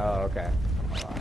Oh, okay. Hold on.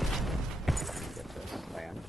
Get this land.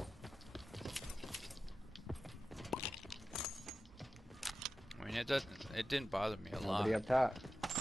I mean, it doesn't. It didn't bother me a lot. Nobody up top.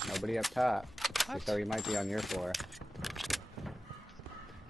Nobody up top. What? So he might be on your floor.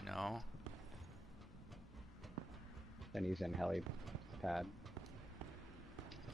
No. Then he's in helipad.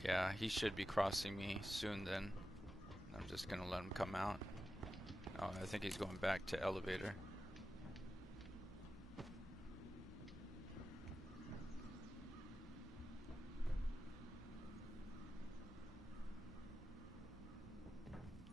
Yeah, he should be crossing me soon. Then I'm just gonna let him come out. Oh, I think he's going back to elevator.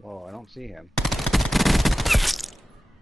Whoa, I don't see him.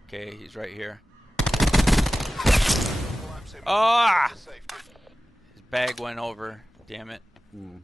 Okay, he's right here. Ah! His bag went over. Damn it. Hmm.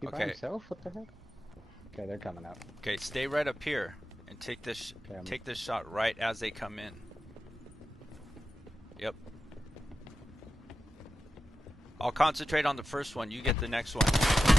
He by Okay. himself? What the heck? Okay, they're coming up. Okay, stay right up here and take this Okay, take this shot right as they come in. Yep. I'll concentrate on the first one. You get the next one.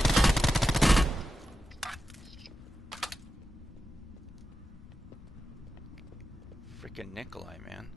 Freaking Nikolai, man.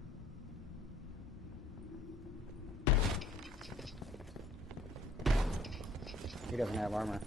He doesn't have armor.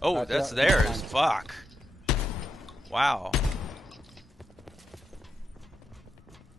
Oh, Uh, that's yeah, theirs. Fuck. Wow.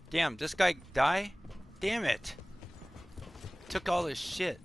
Damn, this guy die? Damn it. Took all his shit.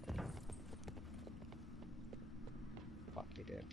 Fuck, he did.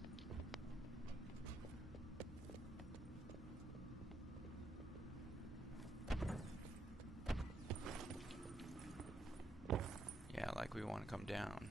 Yeah, like we want to come down.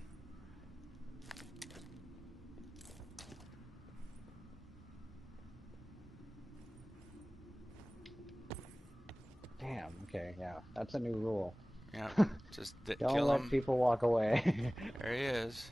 Damn, okay, yeah. That's a new rule. Yeah, just d- Don't kill let him. people walk away. There he is.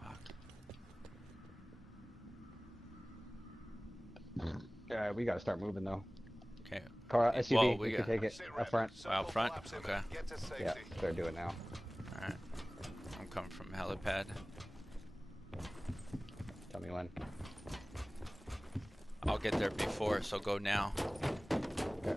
Fuck. Alright, we gotta start moving though. Okay. Car SUV, Well, we, we can take it up front. Out front? Okay. Yeah, they're doing now. Alright. I'm coming from helipad. Tell me when. I'll get there before, so go now. Okay.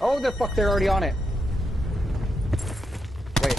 Oh, the fuck, they're already on it. Wait.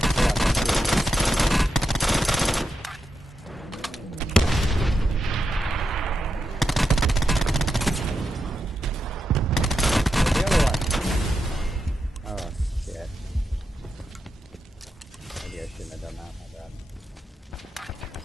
Oh.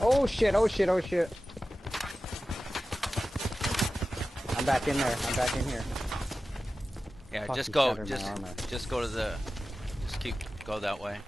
Oh shit, oh shit, oh shit. I'm back in there, I'm back in here. Yeah, Fuck, just go. Just, just go to the. Just keep go that way.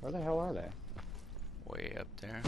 Where the hell are they? Way up there.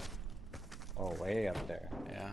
Oh, way up there. Yeah.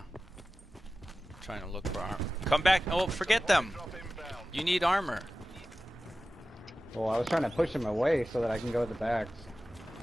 trying to look for armor. Come back. Oh, forget them. You need armor. Well, I was trying to push them away so that I can go to the bags.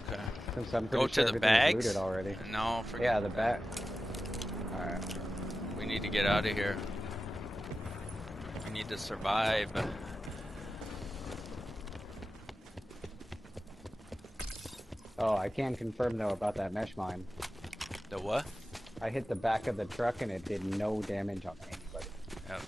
Okay. Since I'm pretty Go to sure the everything's bags. looted already. No, forget. Yeah, the bag. Alright. We need to get out of here. We need to survive. Oh, I can confirm though about that mesh mine. The what? I hit the back of the truck and it did no damage on anybody. Yep.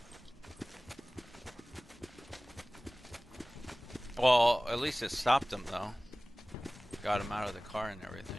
Well, at least it stopped them though. Got him out of the car and everything.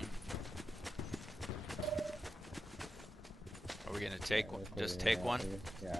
Are we gonna take one? Just take one? Yeah.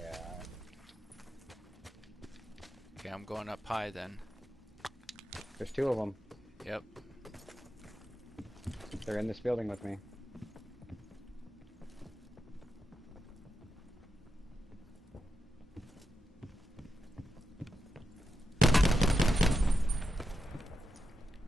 Yeah. Okay, I'm going up high then. There's two of them. Yep. They're in this building with me.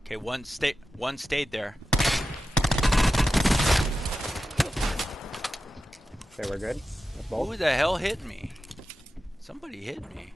Okay, one stay one stayed there. Okay, we're good. That's both. Who the hell hit me? Somebody hit me.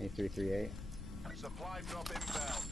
Eight three three eight. Supply drop inbound.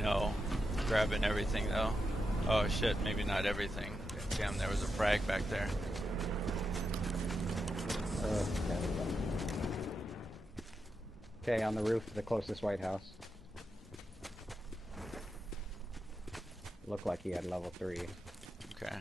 No. Grabbing everything though. Oh shit, maybe not everything. Damn, there was a frag back there. Okay, okay, on the roof of the closest White House. Looked like he had level three. Okay.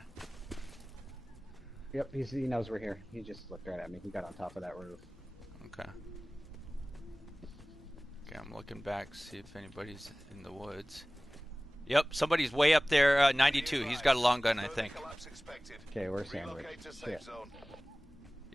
Yep, he's, he knows we're here. He just looked right at me. He got on top of that roof. Okay. Okay, I'm looking back to see if anybody's in the woods. Yep, somebody's way up there, uh, 92. He's got a long gun, I think. Okay, we're sandwiched. Shit.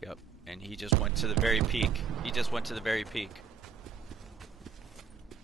Yep, and he just went to the very peak. He just went to the very peak.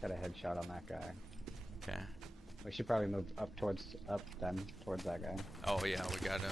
Got a headshot on that guy. Okay. We should probably move up towards, up then, towards that guy. Oh yeah, we gotta.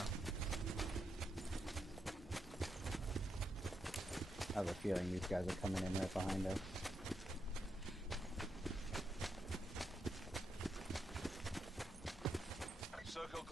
I have a feeling these guys are coming in right behind us.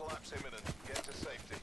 Collapse imminent. Get to safety.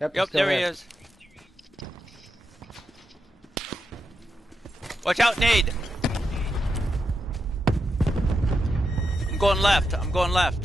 Yep, Yep, still there he is. Watch out, Nade! I'm going left. I'm going left.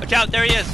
Watch out, there he is.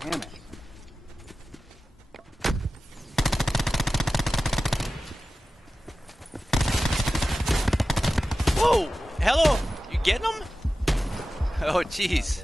Damn it. Whoa! Hello! You getting him? Oh, jeez.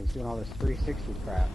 He's doing all this 360 crap.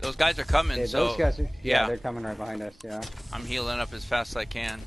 Those guys are coming, Okay, so those guys are, yeah, yeah. they're coming right behind us, yeah. I'm healing up as fast as I can.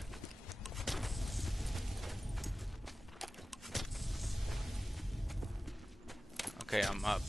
Okay, I'm up.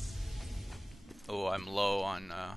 Oh, I'm low on uh,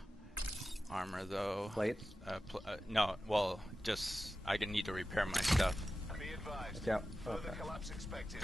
armor though. Plates. Uh, pl uh, no, well, just I need to repair my stuff. Be advised. Yep. Further Okay. collapse expected.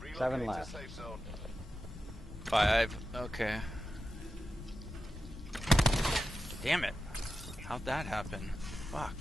Relocate Seven left. Five. Okay. Damn it! How'd that happen? Fuck.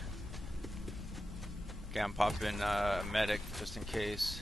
Okay, I'm popping uh, medic just in case.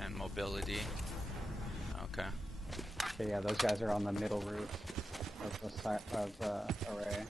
And mobility. Okay. Okay, yeah, those guys are on the middle roof of the of uh, array.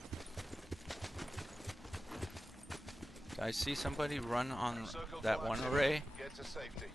I see somebody run on that one array? Get to safety.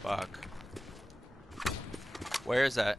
Fuck. Where is that?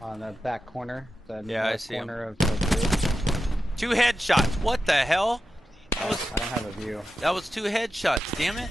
On the back corner, the Yeah, I north see 'em. corner of the roof. Two headshots. What the hell? That was I don't have a view. that was two headshots. Damn it.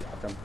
Got them.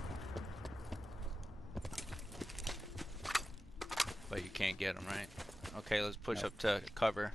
But you can't get them right. Okay, let's push Nope. up to cover.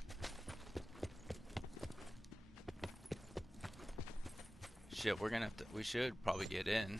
Shit, we're gonna have to. We should probably get in.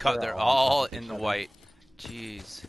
Cut. They're all on all top of in the white. Jeez.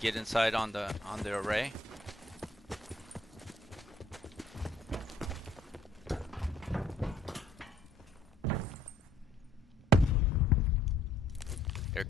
Get inside on the on the array.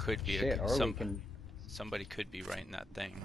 Could be Shit, a, some, can. somebody could be writing that thing.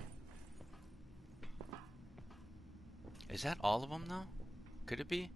Is that all of them though? Could it be?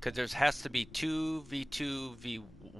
Because there has to be two V2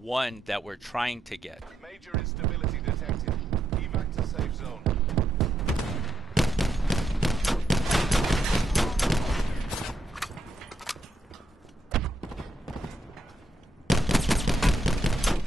V1 that we're trying to get. Major instability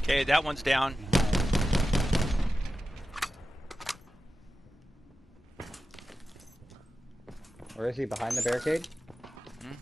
Okay, that one's down. Where is he? Behind the barricade? Hmm?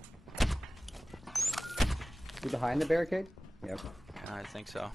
He behind the barricade? Yep. Yeah, I think so.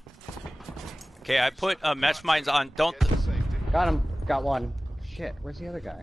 Okay, I put uh, mesh mines on. Don't. Get to safety. Got him. Got one. Shit, where's the other guy?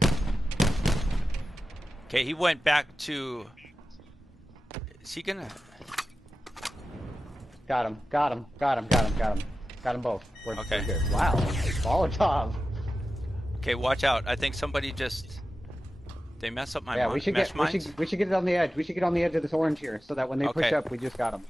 Okay, he went back to. Is he gonna? Got him. Got him. Got him. Got him. Got him. Got them both. We're, we're Okay. good. Wow. Okay, watch out. I think somebody just. They mess up my yeah, we should get we should we should get it on the edge. We should get on the edge of this orange here, so that when they push up, we just got them.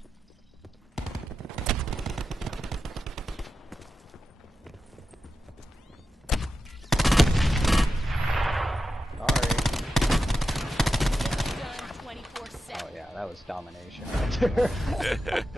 that was domination right there.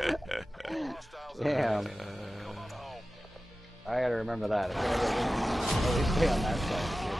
Hostiles Damn. Come on home. I gotta remember that. If I ever win, always stay on that side.